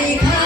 วัสดีค่ะ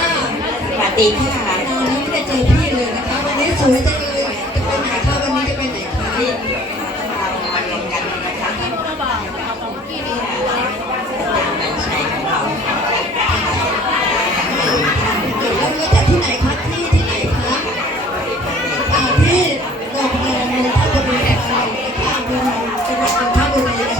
สวัสดีค่ะนานนี้ไม่ได้เจอพี่เลยนะคะ วันนี้สวยจังเลยจะไปไหนคะวันนี้จะไปไหนคะ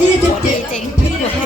ยี่สิบเจ็ดพี่นะคะ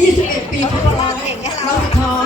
ยี่สิบเอ็ดปีครบร้อยเราท้อง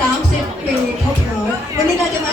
สามสิบปีครบร้อยวันนี้เราจะมา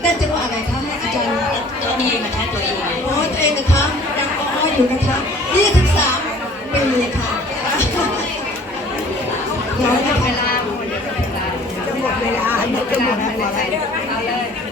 เต้นจังหวะอะไรคะให้อาจารย์ตัวเองนะคะตัวเองโอ้ตัวเองนะคะยังอ้ออยู่นะคะยี่สิบสามปีค่ะร้อยนะคะจะหมดเวลาจะหมดเวลา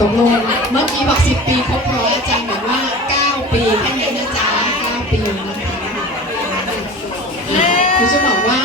ตกลงเมื่อกี้บอกสิบปีครบร้อยอาจารย์บอกว่าเก้าปีแค่นี้นะจ๊ะเก้าปีนะคะคุณจะบอกว่า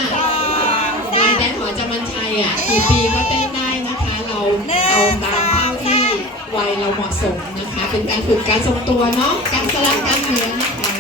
งานแดนหอจามันชัยอะกี่ปีก็เต้นได้นะคะ เราเอาตามเท่าที่วัยเราเหมาะสมนะคะ เป็นการฝึกการทรงตัวเนาะการสลับการเนื้อนะคะ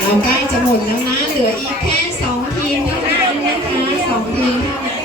เราใกล้จะหมดแล้วนะ เหลืออีกแค่สองทีมเท่านั้นนะคะสองทีมเท่านั้น